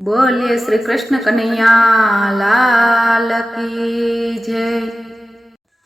બોલીએ શ્રી કૃષ્ણ કનૈયા લાલ કી જય.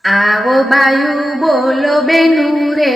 આવો બાયુ બોલો બેનું રે,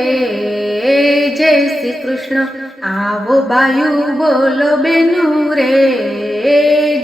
જય શ્રી કૃષ્ણ આવો બાયુ બોલો બેનું રે,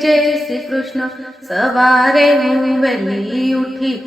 જય શ્રી કૃષ્ણ સવારે હું વહેલી ઉઠી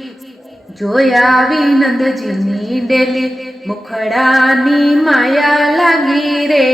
જોયા વિનંદજીની ડેલી. મુખડાની માયા લાગી રે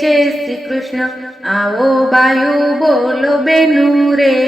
જય શ્રી કૃષ્ણ. આવો બાયુ, બોલો બેનું રે.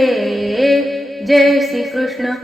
જય શ્રી કૃષ્ણ.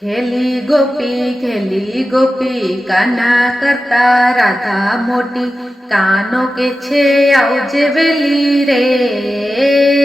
ખેલી ગોપી ખેલી ગોપી, કાના કરતા રાધા મોટી. કાનો કે છે, આવજે વેલી રે.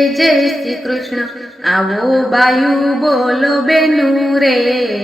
જય શ્રી કૃષ્ણ. આવો બાયુ, બોલો બેનું રે.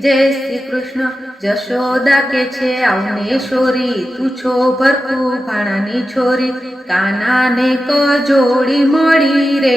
જય શ્રી કૃષ્ણ. જશોદા કે છે, આવને શોરી તું છો ભરખું ભાણાની છોરી. કાનાને કજોડી મળી રે.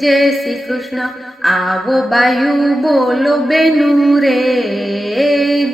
જય શ્રી કૃષ્ણ. આવો બાયુ બોલો બેનું રે.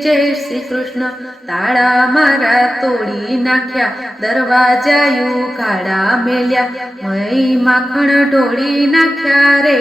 જય શ્રી કૃષ્ણ. તાળા મારા તોડી નાખ્યા, દરવાજાયું કાળા મેલ્યા. મય માખણ ઢોળી નાખ્યા રે.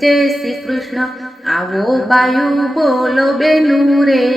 જય શ્રી કૃષ્ણ. આવો બાયુ બોલો બેનું રે,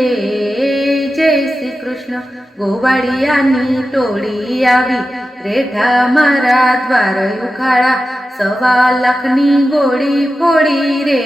જય શ્રી કૃષ્ણ. ગોવાળિયાની ટોળી આવી, રેઢા મારા દ્વાર ઉખાડા, સવા લાખની ગોળી ફોડી રે,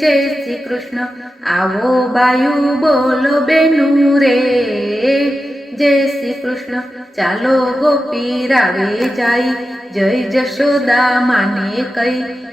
જય શ્રી કૃષ્ણ. આવો બાયુ બોલો બેનું રે, જય શ્રી કૃષ્ણ. ચાલો ગોપી રાવે જાય, જય જશોદા માને કઈ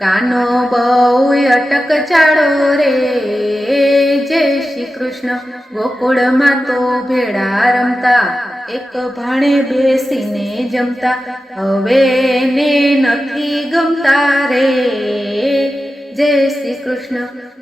કાનો બહુ અટક ચાળો રે. જય શ્રી કૃષ્ણ. ગોકુળમાં તો ભેળા રમતા, એક ભાણે બેસીને જમતા. હવે ને નથી ગમતા રે. જય શ્રી કૃષ્ણ.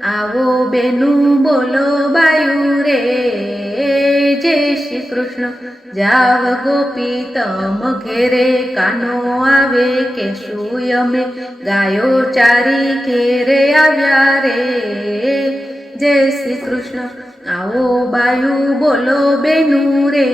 આવો બેનું બોલો બાયું રે. જય શ્રી કૃષ્ણ. જાવ ગોપી તમ ઘેરે કાનો આવે કે શું અમે ગાયો ચારી ઘેરે આવ્યા રે. જય શ્રી કૃષ્ણ. આવો બાયુ બોલો બેનું રે.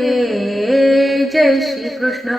જય શ્રી કૃષ્ણ.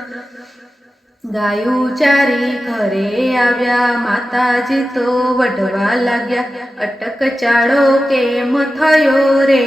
ગાયું ચારી ઘરે આવ્યા, માતાજી તો વઢવા લાગ્યા, અટક ચાળો, કેમ થયો રે?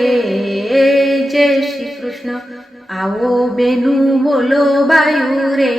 જય શ્રી કૃષ્ણ. આવો બેનું, બોલો બાયુ રે,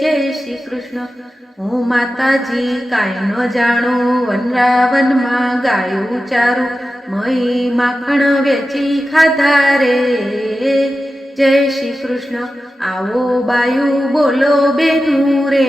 જય શ્રી કૃષ્ણ. હું માતાજી કાંઈ ન જાણું, વનરાવનમાં ગાયું ચારું મય માખણ વેચી ખાધા રે. જય શ્રી કૃષ્ણ. આવો બાયુ બોલો બેનું રે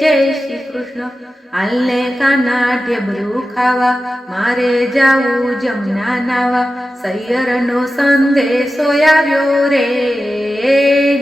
જય શ્રી કૃષ્ણ. હાલને કાના ઢેબરું ખાવા. મારે જાવું જમના નાવા. સૈયરનો સંદેશો આવ્યો રે.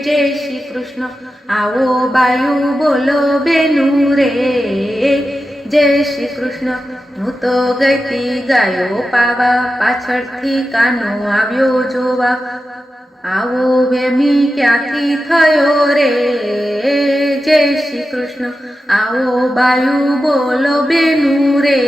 જય શ્રી કૃષ્ણ. આવો બાયુ બોલો બેનું રે જય શ્રી કૃષ્ણ હું તો ગઈતી ગાયો પાવા, પાછળથી કાનો આવ્યો જોવા. આવો વેમી ક્યાંથી થયો રે? જય શ્રી કૃષ્ણ આવો બાયુ બોલો બેનું રે.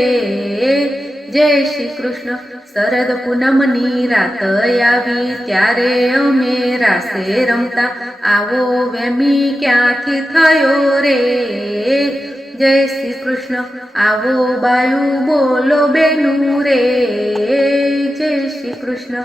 જય શ્રી કૃષ્ણ શરદ પૂનમની રાત આવી ત્યારે અમે રાસે રમતા. આવો વેમી ક્યાંથી થયો રે? જય શ્રી કૃષ્ણ. આવો બાયુ બોલો બેનું રે જય શ્રી કૃષ્ણ.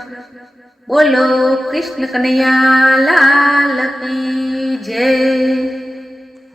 બોલો કૃષ્ણ કનૈયા લાલ કી જય.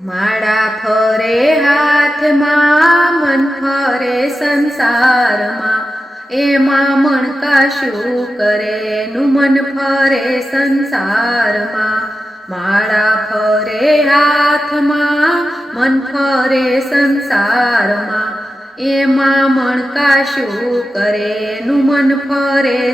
માળા ફરે હાથમાં, મન ફરે સંસારમાં. એમાં મણકા શું કરે, નું મન ફરે સંસારમાં. માળા ફરે હાથમાં મન ફરે સંસારમાં, એમાં મણકા શું કરે? નું મન ફરે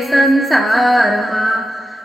સંસારમાં.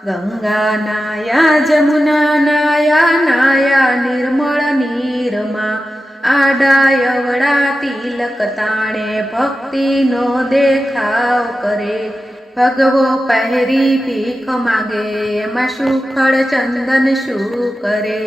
ગંગા નાયા, જમુના નાયા નાયા નિર્મળ નીરમાં. આડાયવડા તિલક તાણે ભક્તિનો દેખાવ કરે. ભગવો પહેરી ભીખ માગે, એમાં સુખડ ચંદન શું કરે?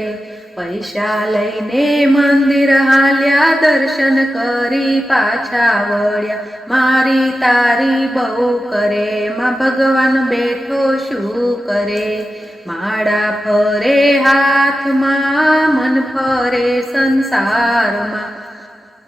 પૈસા લઈને મંદિર હાલ્યા, દર્શન કરી પાછા વળ્યા. મારી તારી બહુ કરે, માં ભગવાન બેઠો શું કરે? માળા ફરે, હાથમાં મન ફરે સંસારમાં.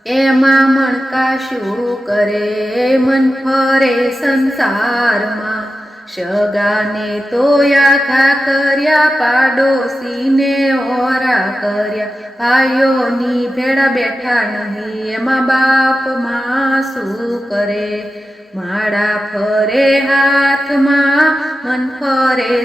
એમાં મણકા શું કરે? મન ફરે સંસારમાં. સગાને તોયા ખા કર્યા, પાડોશીને ઓરા કર્યા. ભાઈઓની ભેળા બેઠા નહીં, એમાં બાપ મા શું કરે? માળા ફરે હાથમાં, મન ફરે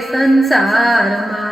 સંસારમાં.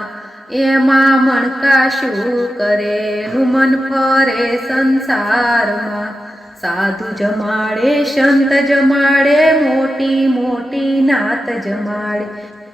એમાં મણકા શું કરે? નું મન ફરે સંસારમાં. સાધુ જમાડે, સંત જમાડે, મોટી મોટી નાત જમાડે.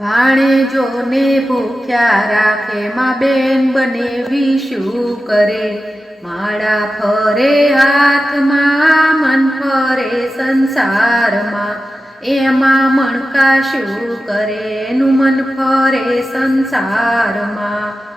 ભાણે જોને ભૂખ્યા રાખે, માં બેન બનેવી શું કરે. માળા ફરે હાથમાં, મન ફરે સંસારમાં. એમાં મણકા શું કરે, એનું મન ફરે સંસારમાં.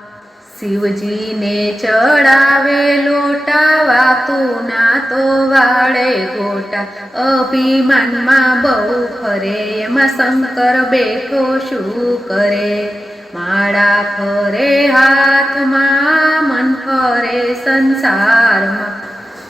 શિવજીને ચડાવે લોટા વાતું ના તો વાળે ગોટા. અભિમાનમાં બહુ ફરે, એમાં શંકર બેઠો શું કરે? માળા ફરે, હાથમાં મન ફરે સંસારમાં.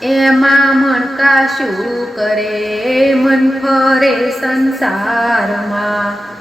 એમાં મણકા શું કરે? મન ફરે સંસારમાં.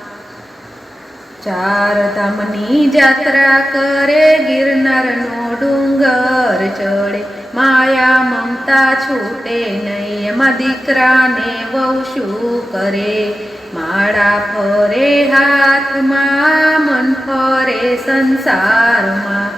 ચાર ધામની જાત્રા કરે ગિરનારનો ડુંગર ચડે. માયા મમતા છૂટે નહીં, એમાં દીકરાને બહુ શું કરે? માળા ફરે હાથમાં, મન ફરે સંસારમાં.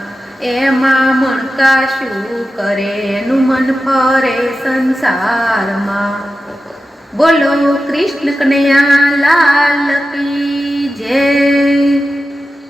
એમાં મણકા શું કરે? એનું મન ફરે સંસારમાં. બોલો કૃષ્ણ કનૈયા લાલ કી. જય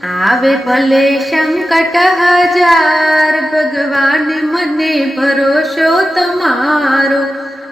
આવે ભલે સંકટ હજાર, ભગવાન મને ભરોસો તમારો.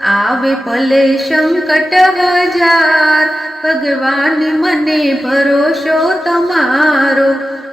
આવે ભલે સંકટ હજાર, ભગવાન મને ભરોસો તમારો.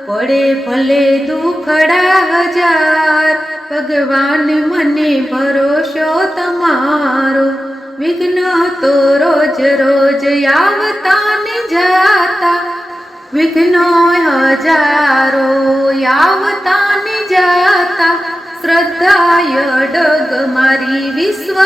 પડે ભલે દુખડા હજાર, ભગવાન મને ભરોસો તમારો. વિઘ્ન તો રોજ રોજ આવતા ને જાતા વિઘ્નો હજારો આવતા જાતા, શ્રદ્ધાય ડગ મારી વિશ્વ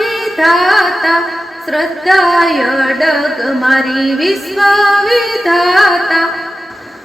વિધાતા શ્રદ્ધાય ડગ મારી વિશ્વ વિધાતા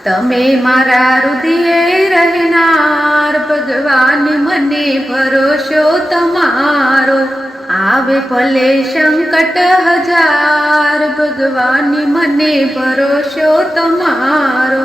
તમે મારા હૃદયે રહેનાર ભગવાન, મને ભરોસો તમારો. આવે ભલે સંકટ હજાર ભગવાન મને ભરોસો તમારો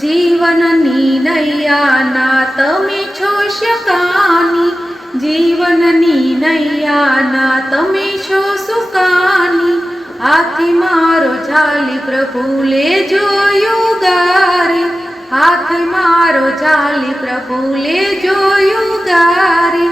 જીવનની નૈયાના તમે છો શકાની. જીવનની નૈયાના તમે છો સુકાની. હાથી મારો ચાલી પ્રભુ લેજો યુગારે હાથી મારો ચાલી પ્રભુ લેજો યુગારે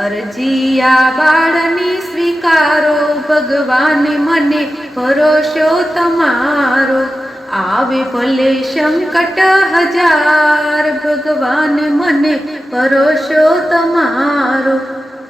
અરજીયા બાળની સ્વીકારો, ભગવાન મને ભરોસો તમારો. આવે ભલે સંકટ હજાર, ભગવાન મને ભરોસો તમારો.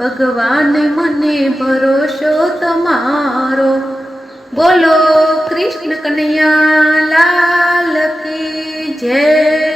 ભગવાન મને ભરોસો તમારો. બોલો કૃષ્ણ કનૈયા લાલ કી જય.